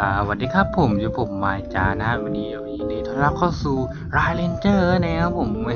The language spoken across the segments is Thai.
สวัสดีครับผมอยู่ผมมายจานะวันนี้ยินดีต้อนรับเข้าสู่รายเลนเจอร์นะครับผมแหม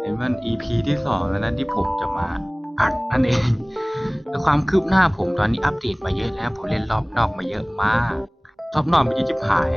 เห็นมัน EP ที่สองแล้วนะที่ผมจะมาอัดนั่นเอง แล้วความคืบหน้าผมตอนนี้อัปเดตมาเยอะแล้วผมเล่นรอบนอกมาเยอะมากรอบนอกมันยิ่งจิบหาย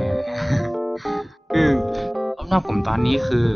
คือรอบนอกผมตอนนี้คือ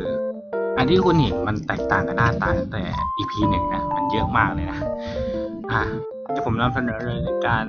อันที่คุณเห็นมันแตกต่างกับหน้าตาตั้งแต่ EP หนึ่งนะมันเยอะมากเลยนะอะจะผมนำเสนอเลยในการ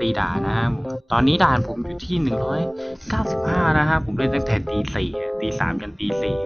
ตีด่านนะฮะตอนนี้ด่านผมอยู่ที่หนึ่งร้อยเก้าสิบห้านะฮะผมเล่นตั้งแต่ตีสี่ตีสามยันตีสี่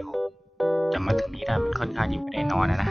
จะมาถึงนี้ได้มันค่อนข้างที่ไม่ได้นอนนะนะ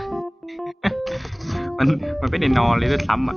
มันมันไม่ได้นอนเลยด้วยซ้ำอะ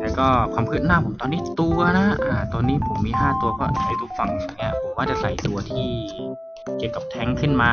แล้วก็ความคืบหน้าผมตอนนี้ตัวนะ อ่า ตอนนี้ผมมีห้าตัวก็ไอ้ทุกฝั่งเนี่ยผมว่าจะใส่ตัวที่เกี่ยวกับแท้งขึ้นมา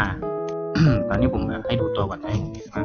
ตอนนี้ผมให้ดูตัวก่อนไอ้ม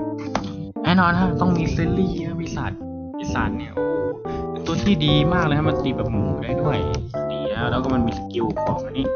แน่นอนฮะต้องมีเซลลี่นะวิสัทวิ สัทเนี่ยโอ้เป็นตัวที่ดีมากเลยฮะมันตีแบบหมูได้ด้วยดีนะแล้วก็มันมีสกิลของอันนี้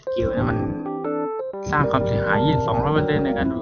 สกิลนะมันสร้างความเสียหายยี่สองร้อยเปอร์เซ็นต์ในการดู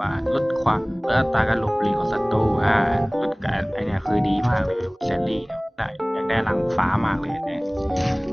ว่าลดความลดอัตราการหลบหลีกของศัตรูอ่าลดการไอเนี่ยคือดีมากเลยเซลลี่เนี่ยได้อยากได้หลังฟ้ามากเลยเนี่ย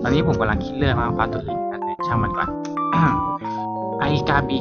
ตอนนี้ผมกำลังคิดเรื่องมาฟ้าตัวอื่นนะแต่ช่างมันก่อนไอกาบิ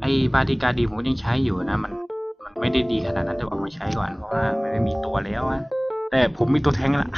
ไอบาติกาดีผมยังใช้อยู่นะมัน ไม่ได้ดีขนาดนั้นแต่เอามาใช้ก่อนเพราะว่ามันไม่มีตัวแล้วอะแต่ผมมีตัวแทงละ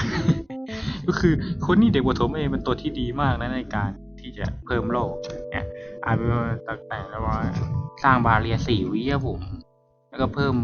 ก็คือคนนี้เด็กวัผมเองเป็นตัวที่ดีมากนะในการที่จะเพิ่มโลกเนี่ยอาจเป็นตั้งแต่แล้วว่าสร้างบาเรียสี่วิอะผม แล้วก็เพิ่ม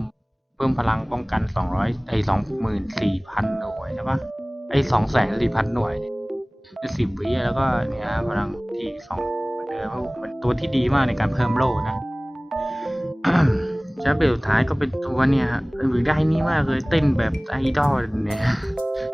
เพิ่มพลังป้องกันสองร้อยไอสองหมื่นสี่พันหน่วยใช่ปะไอสองแสนสี่พันหน่วยเนี่ยสิบวิแล้วก็เนี่ยพลังที่สองเหมือนเดิมครับผมมันตัวที่ดีมากในการเพิ่มโล่นะ ชาเบลสุดท้ายก็เป็นตัวเนี่ยฮะเออได้นี่มากเลยเต้นแบบไอดอลเนี่ย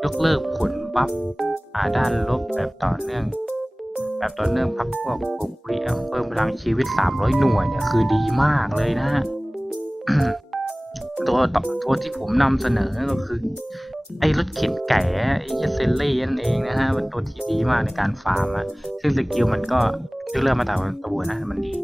ยกเลิกผลบัฟอ่าด้านลบแบบต่อเนื่อง แบบต่อเนื่องพักพวกปลุกเรียเพิ่มพลังชีวิต 300 หน่วยเนี่ยคือดีมากเลยนะฮะตัวต่อตัวที่ผมนำเสนอก็คือ ไอ้รถเข็นไก่ไอ้เซนเล่นั่นเองนะฮะเป็นตัวที่ดีมากในการฟาร์มอะซึ่งสกิลมันก็เลือกมาตามตัวนะ มันดี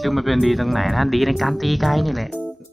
ซึ่งมันเป็นดีตรงไหนนะดีในการตีไกลนี่แหละ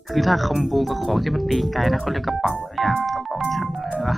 คือถ้าคอมโบกับของที่มันตีไกลนะเขาเรียกกระเป๋าอะไรอย่างกระเป๋าช่างอะไรวะ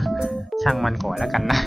ช่างมันก่อนแล้วกันนะ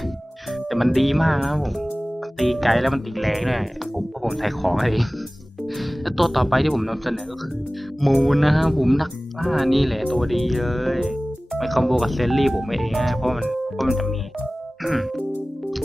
แต่มันดีมากนะผมตีไกลแล้วมันตีแรงด้วยผมเพราะผมใส่ของเองแล้วตัวต่อไปที่ผมนำเสนอก็คือมูนนะครับผมนักล่านี่แหละตัวดีเลยไปคอมโบกับเซนลี่ผมไม่เองนะเพราะมันเพราะมันจะมี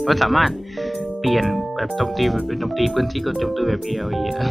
มันสามารถเปลี่ยนแบบโจมตีเป็นโจมตีพื้นที่ก็โจมตีแบบ PLE เอ้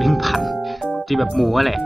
ลิ้นพันโจมตีแบบหมูอะแหละ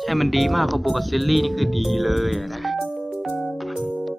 ใช่มันดีมากคอมโบกับเซนลี่นี่คือดีเลยนะ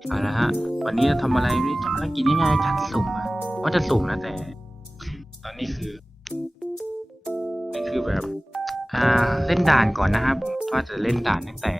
เอาละฮะ วันนี้จะทำอะไรนี่ทำภารกิจง่ายๆการสุ่มอะว่าจะสุ่มนะแต่ ตอนนี้คือนี่คือแบบ อ่าเล่นด่านก่อนนะครับว่าจะเล่นด่านตั้งแต่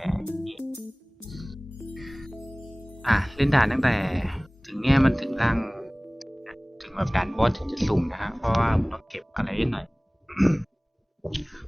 อะเล่นด่านตั้งแต่ ถึงเนี่ยมันถึงร่างถึงแบบด่านบอสถึงจะสุ่มนะฮะเพราะว่าผมต้องเก็บอะไรนิดหน่อย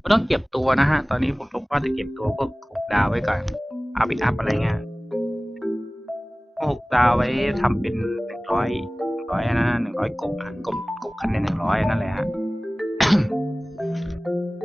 ผมต้องเก็บตัวนะฮะ ตอนนี้ผมต้องว่าจะเก็บตัวพวกหกดาวไว้ก่อนอัพอีกอัพอะไรเงี้ยหกดาวไว้ทำเป็นหนึ่งร้อยหนึ่งร้อยนะหนึ่งร้อยกบอะกบกบคันในหนึ่งร้อยนั่นแหละฮะ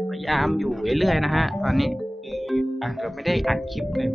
พยายามอยู่เรื่อยๆนะฮะ ตอนนี้คืออาจจะไม่ได้อัดคลิปแบบ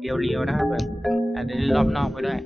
เรียวๆนะแบบอาจจะเล่นรอบนอกไปด้วย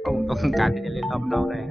เพราะผมต้องการที่จะเล่นรอบนอกด้วย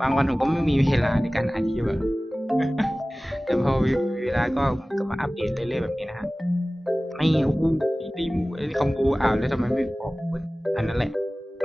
บางวันผมก็ไม่มีเวลาในการอัดคลิปอะ แต่พอมีเวลาก็ก็มาอัปเดตเรื่อยๆแบบนี้นะฮะ ไม่โอ้โหดีมูไอ้คอมโบอ่าวแล้วทำไมไม่บอกอันนั้นแหละ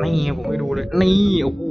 นี่ผมไม่ดูเลย นี่โอ้โห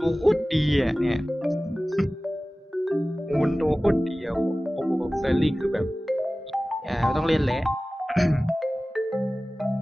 ตัวโคตรดีอะเนี่ยมูนตัวโคตรดียวโอ้โหเฟรลี่คือแบบอ่าต้องเล่นแล้ว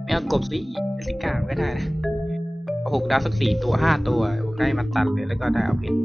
ไม่เอากบสิสิกาไม่ได้นะหกดาวสักสี่ตัวห้าตัว ผมได้มาตัดเลยแล้วก็ได้เอาเพชร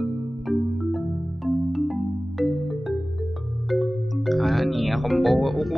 อ่านี่คอมโบโอ้โห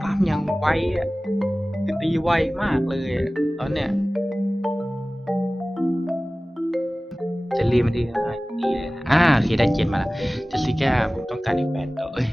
ฟาร์มยังไวอะตีไวมากเลยตอนเนี้ยเจลลี่มันดีง่ายดีเลยนะอ่าโอเคได้เจ็ดมาแล้วเจสสิก้าผมต้องการอีกแปดตัวเอ้ย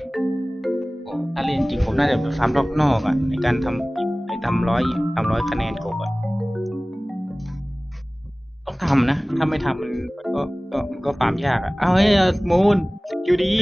ผมถ้าเล่นจริงผมน่าจะไปฟาร์มรอบนอกอะในการทำในทำร้อยทำร้อยคะแนนกบอะต้องทำนะ ถ้าไม่ทำมันมันก็ก็มันก็ฟาร์มยากอะ เอาเฮ้ยมูนสกิลดี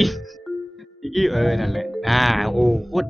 เออนั่นแหละ อ่า โอ้โคตร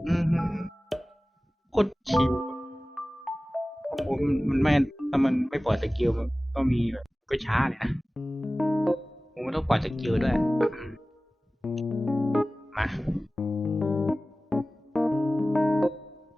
โคตรชิวผมมันมันไม่ถ้ามันไม่ปล่อยสกิลมันก็มีแบบก็ช้าเลยนะผมก็ต้องปล่อยสกิลด้วย มา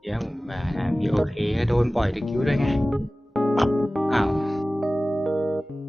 เดี๋ยวผมมานะมีโอเคโดนปล่อยสกิลด้วยไงอ้าว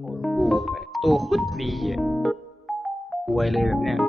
โอ้โหตัวโคุดดีอะกลัวยเลยแบบเนี้ย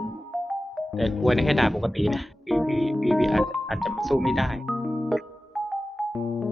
แต่กลัวในแค่ด่าปกตินะพีพีพีพีอาจอาจจะสู้ไม่ได้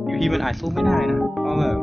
พีพีมันอาจสู้ไม่ได้นะเพราะแบบ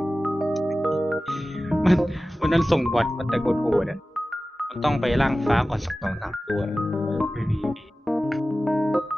มันวันนั้นส่งบอทมันแต่กดโหดอะมันต้องไปล่างฟ้าก่อนสักสองสามตัวพีพี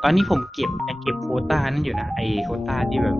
ตอนนี้ผมเก็บเก็บโคต้านั่นอยู่นะไอโคต้าที่แบบ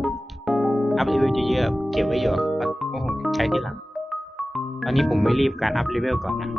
อัพเลเวลเยอะๆเก็บไว้อยู่เพราะผมใช้ที่หลังตอนนี้ผมไม่รีบการอัพเลเวลก่อนนะ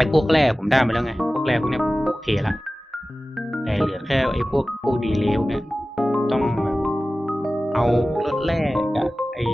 ไอ้พวกแร่ผมได้มาแล้วไง พวกแร่พวกนี้โอเคละ แต่เหลือแค่ไอ้พวกพวกดีเลวเนี่ยต้องเอารถแร่กับไอ้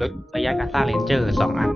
รถระยะการซ่าเรนเจอร์สองอัน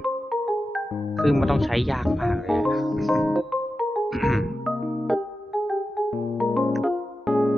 คือมันต้องใช้ยากมากเลย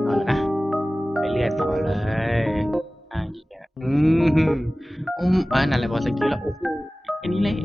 เอาเลยนะ ไปเรียนต่อเลยอ่าอีกแล้วอืมอืมอ่านั่นแหละบอสกิลแล้วโอ้โหอันนี้เลย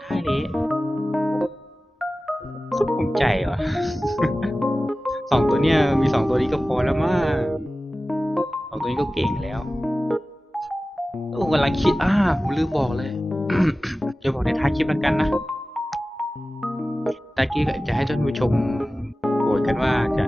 ได้เลย ใจว่ะ สองตัวเนี้ยมีสองตัวนี้ก็พอแล้วมากสองตัวนี้ก็เก่งแล้วโอ้เวลาคิดอ่าผมลืมบอกเลยจะบอกในท้ายคลิปแล้วกันนะตะกี้ก็จะให้ท่านผู้ชมโหวตกันว่าจะ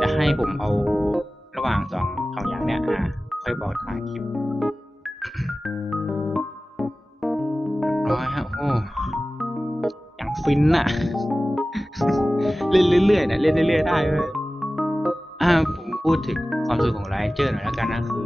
จะให้ผมเอาระหว่างสองสองอย่างเนี้ยอ่าค่อยบอกท้ายคลิปเรียบร้อยฮะโอ้อย่างฟินน่ะ เล่นเรื่อยๆนะเล่นเรื่อยๆได้เลยอ่าผมพูดถึงความสุขของไลเจอร์หน่อยแล้วกันนะคือ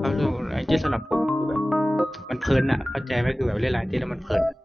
ความสุขของไลเจอร์สำหรับผมคือแบบมันเพลินอะเข้าใจไหมคือแบบเล่นไลเจอร์แล้วมันเพลินอะ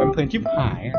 มันเพลินชิบหายอะ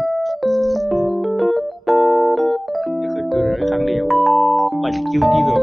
นี่คือดูได้ครั้งเดียวปัดสกิลที่แบบ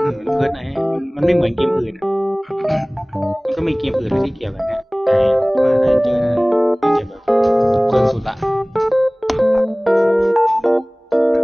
อืมมันเพลินไงมันมันไม่เหมือนเกมอื่นอะมันก็มีเกมอื่นที่เกี่ยวกันเนี่ยแต่ว่าไลเจอร์ สุดละ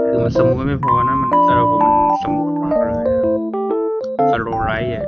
คือมันสมูทไม่พอนะ มันแต่ละผมมันสมูทมากเลยอะสโลไรท์อะ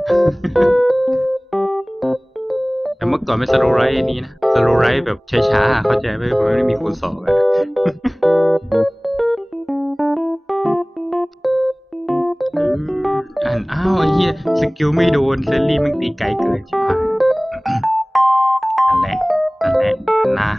แต่เมื่อก่อนไม่สโลไรท์นี้นะสโลไรท์แบบช้าๆเข้าใจไหมมันไม่ได้มีคูณสองอะอ่านอ้าวไอ้เหี้ยสกิลไม่โดนเซลลี่มันตีไกลเกินชิบหายนั่นแหละนั่นแหละนะ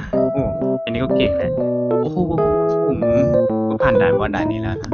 อันนี้ก็เก่งแหละโอ้โหผมก็ผ่านด่านบอลด่านนี้แล้วนะ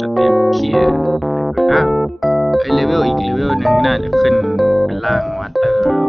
สเต็ปเคลียร์อะไอเลเวลอีกเลเวลหนึ่งน่าจะขึ้นเป็นล่างวัตเตอร์แล้ว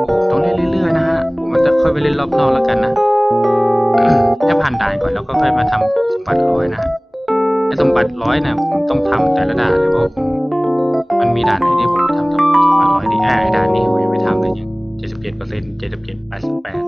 โอ้โหต้องเล่นเรื่อยๆนะฮะผมมันจะค่อยไปเล่นรอบนอกแล้วกันนะถ้าผ่านด่านก่อนแล้วก็ค่อยมาทำสมบัติร้อยนะไอสมบัติร้อยนะผมต้องทำแต่ละด่านเลย เจ็ดสิบเจ็ดแปดสิบแปด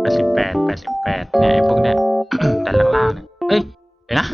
แปดสิบแปดแปดสิบแปดเนี่ยไอพวกเนี้ยด่ล่างๆเนี่ยเอ้ยเดี๋ยวนะ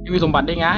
ไม่มีสมบัติได้ไง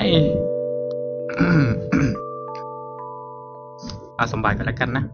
เอาสมบัติกันแล้วกันนะ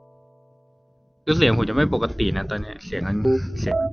คือเสียงผมจะไม่ปกตินะตอนนี้เสียงมันเสียงมัน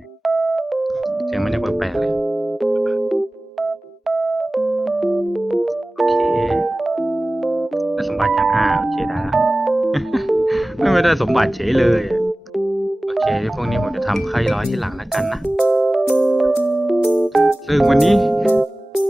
เสียงมันยังแปลกๆเลยโอเคได้สมบัติอย่างอ่าโอเคได้ละ ไม่ได้สมบัติเฉยเลย โอเคพวกนี้ผมจะทำไข่ร้อยที่หลังแล้วกันนะ ซึ่งวันนี้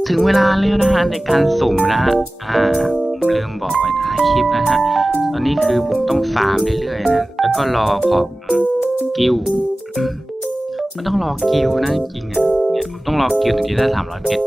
ถึงเวลาแล้วนะฮะในการสุ่มนะฮะ อ่า ผมลืมบอกไว้ท้ายคลิปนะฮะ ตอนนี้คือผมต้องฟาร์มเรื่อยๆนะ แล้วก็รอของกิลด์อืมมันต้องรอกิลด์นะจริงอะเนี่ยผมต้องรอกิลด์ถึงจะได้สามร้อยเพชร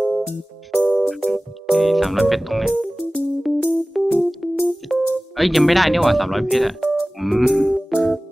อ้ยยังไม่ได้นี่หว่าสามร้อยเพชรอะผม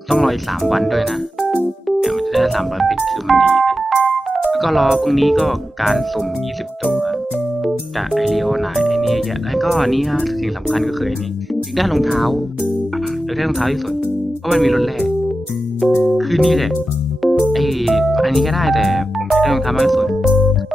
ต้องรออีกสามวันด้วยนะเดี๋ยวมันจะได้สามร้อยเพชรคือมันดีนะแล้วก็รอพรุ่งนี้ก็การสุ่มยี่สิบตัวจากไอเรีโอไนไอนี่เยอะแล้วก็นี่ฮะสิ่งสำคัญก็คือไอนี่อยากได้รองเท้าอยากได้รองเท้าที่สุด เพราะมันมีรถแรกคือนี่แหละไออันนี้ก็ได้แต่ผมอยากได้รองเท้ามากที่สุด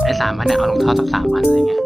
ไอสามพันเนี่ยเอารองเท้าสักสามพันอะไรเงี้ย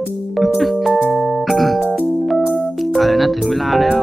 เอาเลยนะถึงเวลาแล้ว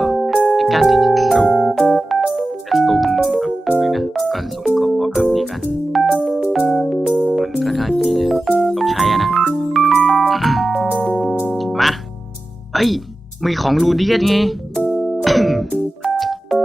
การที่จะสุ่มจะสุ่มแบบนี้นะก่อนสุ่มก็ขอมันก็ท่างที่จะต้องใช้อะนะ มาเอ้ย มีของรูเดียสไง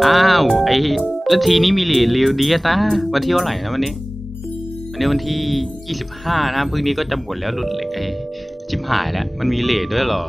อ้าว ไอ้แล้วทีนี้มีเหรียญรูเดียสนะวันที่เท่าไหร่นะวันนี้ วันนี้วันที่ยี่สิบห้านะพรุ่งนี้ก็จะหมดแล้วหลุดเลยไอ้ชิมหายแล้ว มันมีเลทด้วยเหรอ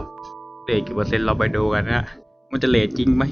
เลทกี่เปอร์เซ็นต์เราไปดูกันนะมันจะเลทจริงไหม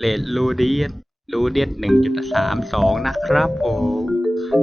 เลทรูเดียสรูเดียสหนึ่งจุดสามสองนะครับผม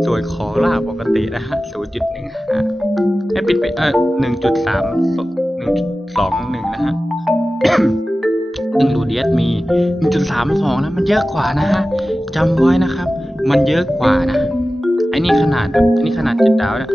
ส่วนของล่าปกตินะฮะศูนย์จุดหนึ่งห้าให้ปิดไปเออหนึ่งจุดสามหนึ่งจุดสองหนึ่งนะฮะซึ่งรูเดียสมี1.32นะมันเยอะกว่านะฮะจำไว้นะครับ มันเยอะกว่านะไอ้นี่ขนาดแบบไอ้นี่ขนาดเจ็ดดาวนะ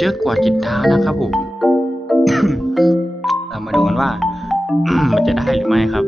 เยอะกว่าเจ็ดดาวนะครับผมเรามาดูกันว่ามันจะได้หรือไม่ครับ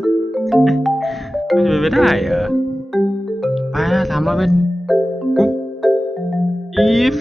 มันจะเป็นไม่ได้เหรอไปนะสามร้อยเป็นปุ๊บ if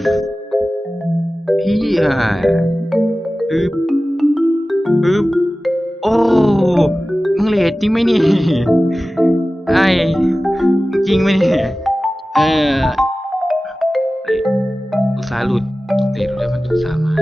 พี่อะอึ๊บอึ๊บโอ้มึงเลทจริงไหมนี่ไอ้จริงไหมนี่เออุตสาห์หลุดเลทหลุดแล้วมันอุตสามา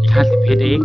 อีกห้าสิบเพชรเอง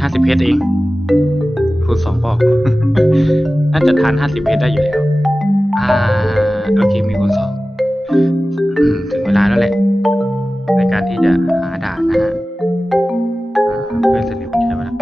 ห้าสิบเพชรเอง คูณสองบอก น่าจะทานห้าสิบเพชรได้อยู่แล้ว อ่า โอเค มีคูณสองถึงเวลาแล้วแหละ ในการที่จะหาด่านนะฮะเพื่อนสนิทใช่ไหมล่ะ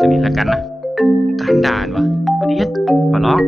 สนิทล้วกันนะการด่านวะวันนี้ขอร้อง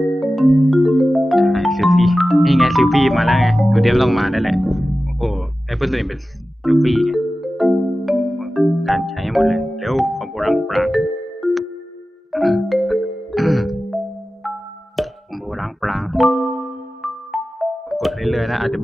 ไอ้ซิลฟี่นี่ไงซิลฟี่มาแล้วไงดูเดียวต้องมาได้แหละ โอ้โหไอ้เพื่อนสนิทเป็นซิลฟี่การใช้หมดเลย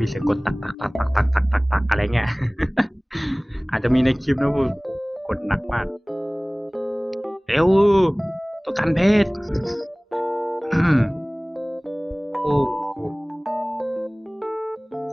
มีเสียงกดตักตักตักตักตักตักตักตักอะไรเงี้ย อาจจะมีในคลิปนะพูดกดหนักมากเร็วต้องการเพศโอ้โห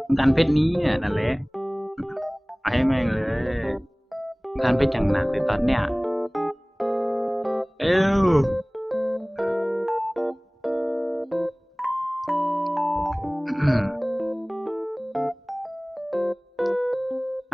ต้องการเพศนี้เนี่ยนั่นแหละเอาให้แม่งเลยต้องการเพศอย่างหนักเลยตอนเนี้ยเร็ว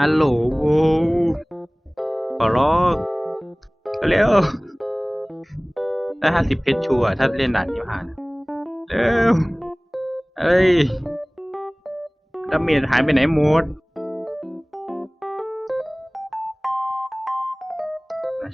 ฮัลโหลโว้ขอร้องเร็วถ้าห้าสิบเพชรชัวร์ถ้าเล่นด่านนี้ผ่านเร็วเอ้ยดาเมจหายไปไหนหมด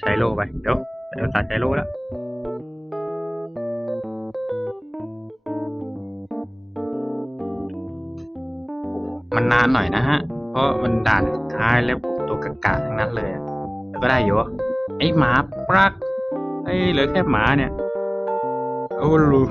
ใช้โลไป เดี๋ยวเดี๋ยวตัดใช้โลแล้วมันนานหน่อยนะฮะ เพราะมันด่านสุดท้ายแล้วตัวกากาทั้งนั้นเลยอะแต่ก็ได้อยู่ไอ้หมาปลักไอ้เหลือแค่หมาเนี่ยโอ้ลู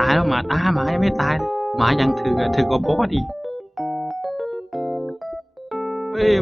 ตายแล้วหมาตาหมายังไม่ตาย หมายังถือถือกบอสอีกเฮ้ย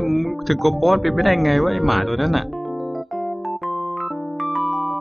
ถือกบอสเป็นไม่ได้ไงวะไอ้หมาตัวนั้นน่ะ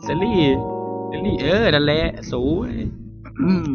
เซลลี่เซลลี่เออนั่นแหละสวยอืม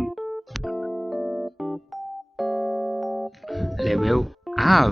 เลเวล อ้าว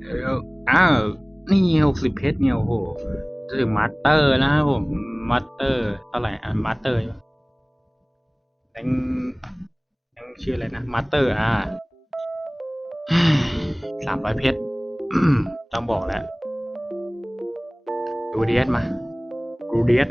เลเวลอ้าว นี่หกสิบเพชรเนี่ยโอ้โหถึงมาสเตอร์นะครับผมมาสเตอร์เท่าไหร่อะมาสเตอร์ยังยังชื่ออะไรนะมาสเตอร์อ่าสามร้อยเพชรต้องบอกแล้ว ดูเดียสมาดูเดียส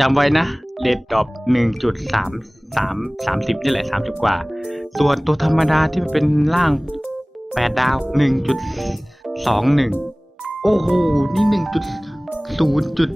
จำไว้นะ เลดดอปหนึ่งจุดสามสามสามสิบนี่แหละสามสิบกว่า ส่วนตัวธรรมดาที่มันเป็นล่างแปดดาวหนึ่งจุดสองหนึ่งโอ้โห นี่หนึ่งจุดศูนย์จุด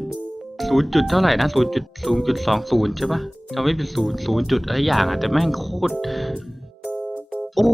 ศูนย์จุดเท่าไหร่นะศูนย์จุดศูนย์จุดสองศูนย์ใช่ปะจำไม่เป็นศูนย์ศูนย์จุดอะไรอย่างอะ แต่แม่งโคตร โอ้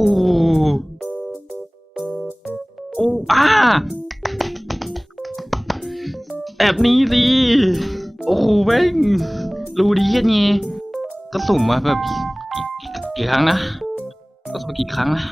โอ้อาแบบนี้สิ โอ้โหแม่ง รูดีกันไงก็สุ่มมาแบบกี่ครั้งนะ ก็สุ่มกี่ครั้งนะ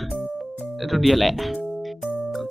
แล้วดูดีแหละ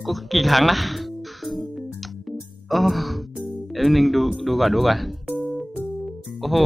ก็กี่ครั้งนะโอ้เดี๋ยวนึงดูดูก่อนดูก่อนโอ้โห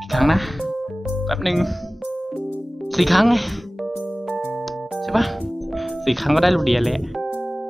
กี่ครั้งนะแป๊บหนึ่งสี่ครั้งไงใช่ปะสี่ครั้งก็ได้รูเดียนแหละ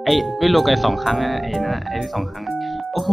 ไอ้ไม่โลกไอ้สองครั้งนะไอ้นั่นนะไอ้ที่สองครั้ง โอ้โห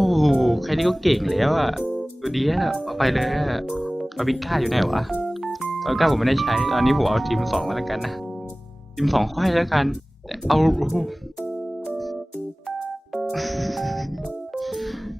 แค่นี้ก็เก่งแล้วอะดูดีอะเอาไปเลยอะปาปิก้าอยู่ไหนวะปาปิก้าผมไม่ได้ใช้ตอนนี้ผมเอาทีมสองมาแล้วกันนะทีมสองค่อยแล้วกัน เอา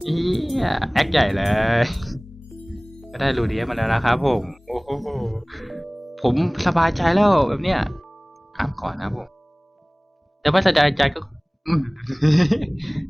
อีแอคใหญ่เลย ก็ได้รูเดียมาแล้วนะครับผม โอ้โห ผมสบายใจแล้วแบบเนี้ยถามก่อนนะผม แต่ไม่สบายใจก็อืม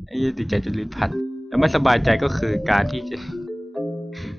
ไอ้ติดใจจนลิ้นพัน แล้วไม่สบายใจก็คือการที่จะ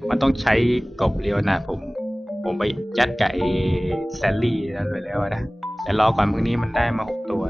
มันต้องใช้กบเรียวนะผม ผมไปยัดไก่แซลลี่นั่นไปแล้วนะแต่รอก่อนพรุ่งนี้มันได้มาหกตัว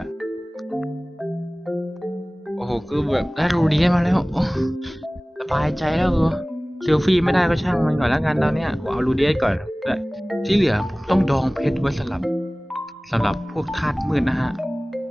โอ้โหคือแบบได้รูดีมาแล้วสบายใจแล้วกูเซลฟี่ไม่ได้ก็ช่างมันก่อนแล้วกันตอนเนี้ยเอารูเดียก่อนที่เหลือผมต้องดองเพชรไว้สำหรับสำหรับพวกธาตุมืดนะฮะ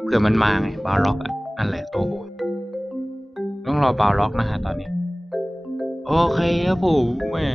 เผื่อมันมาไงบาล็อกอะนั่นแหละตัวโห ต้องรอบาล็อกนะฮะตอนนี้ โอเคครับผมแม่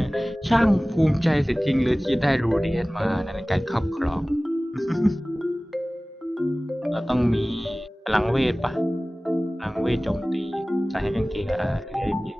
ช่างภูมิใจเสียจริงเลยที่ได้รูเดียนมาในการครอบครอง เราต้องมีพลังเวทปะพลังเวทโจมตีใส่ให้กางเกงก็ได้หรืออะไรอย่างเงี้ย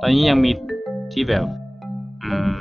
ตอนนี้ยังมีที่แบบ อืม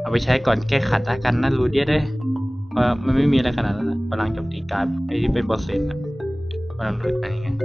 เอาไปใช้ก่อนแก้ขัดละกันนะรูเดียได้เพราะมันไม่มีอะไรขนาดนั้นนะพลังโจมตีการไอ้ที่เป็นเปอร์เซ็นต์อะพลังรูดอะไรอย่างเงี้ย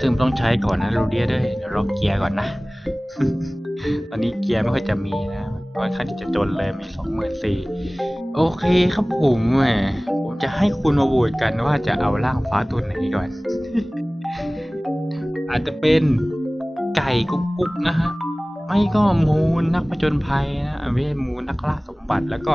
ซึ่งต้องใช้ก่อนนะรูเดียด้วยเดี๋ยวเราเกียร์ก่อนนะ ตอนนี้เกียร์ไม่ค่อยจะมีนะค่อนข้างที่จะจนเลยมีสองหมื่นสี่โอเคครับผมแหมผมจะให้คุณมาโหวตกันว่าจะเอาร่างฟ้าตัวไหนก่อน อาจจะเป็นไก่กุ๊กกุ๊กนะฮะไม่ก็มูนนักผจญภัยนะไม่ใช่มูนนักล่าสมบัติแล้วก็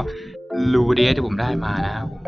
ลูเดียที่ผมได้มานะครับผม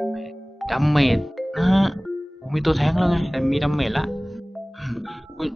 ดัมเมจนะฮะผมมีตัวแท้งแล้วไงแต่มีดัมเมจละ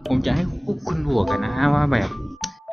ผมจะให้พวกคุณบวกันนะฮะว่าแบบ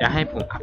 จะให้ผมอัพ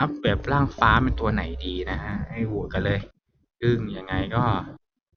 อัพแบบร่างฟ้าเป็นตัวไหนดีนะฮะให้โหวกันเลยซึ่งยังไงก็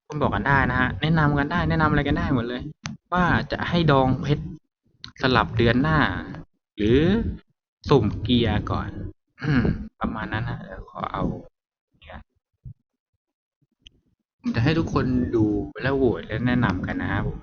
คุณบอกกันได้นะฮะแนะนำกันได้แนะนำอะไรกันได้หมดเลย ว่าจะให้ดองเพชรสลับเดือนหน้า หรือสุ่มเกียร์ก่อนประมาณนั้นนะเดี๋ยวขอเอาจะให้ทุกคนดูแล้วโหวตและแนะนำกันนะครับผม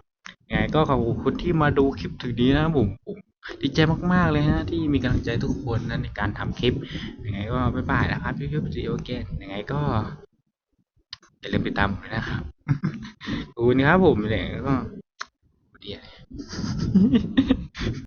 ไงก็ขอบคุณที่มาดูคลิปถึงนี้นะครับผมดีใจมากๆเลยนะที่มีกำลังใจทุกคนนะในการทำคลิปยังไงก็บ๊ายบายนะครับพี่พี่ปฏิโอเกนยังไงก็อย่าลืมไปตามผมนะครับขอบคุณครับผมเลยก็ดี